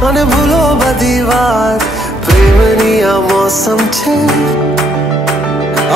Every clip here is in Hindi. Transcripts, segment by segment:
भूलो बदीवार प्रेमनिया मौसम छे।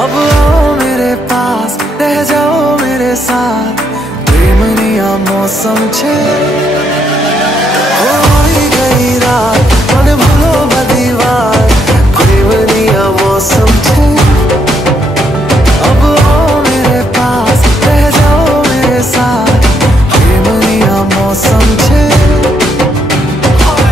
अब आओ मेरे पास, रह जाओ मेरे साथ प्रेमनिया मौसम छे।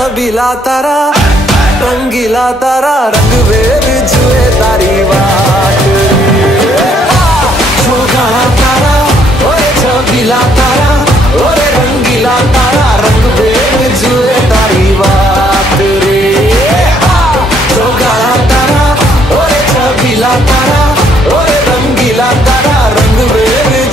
छबीला तारा रंगीला तारा रंग बेर जुए तारी वाट। तारा ओए तारा ओरे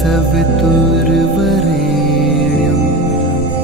तत्सवितुर्वरेण्यं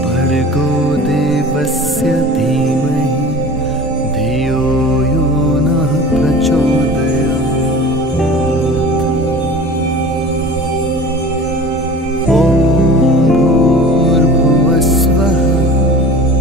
भर्गो देवस्य धीमहि धियो यो नः प्रचोदयात्। ॐ भूर्भुवस्वः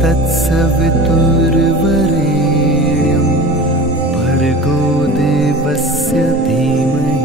तत्सवितुर्वरेण्यं भर्गो देवस्य धीमहि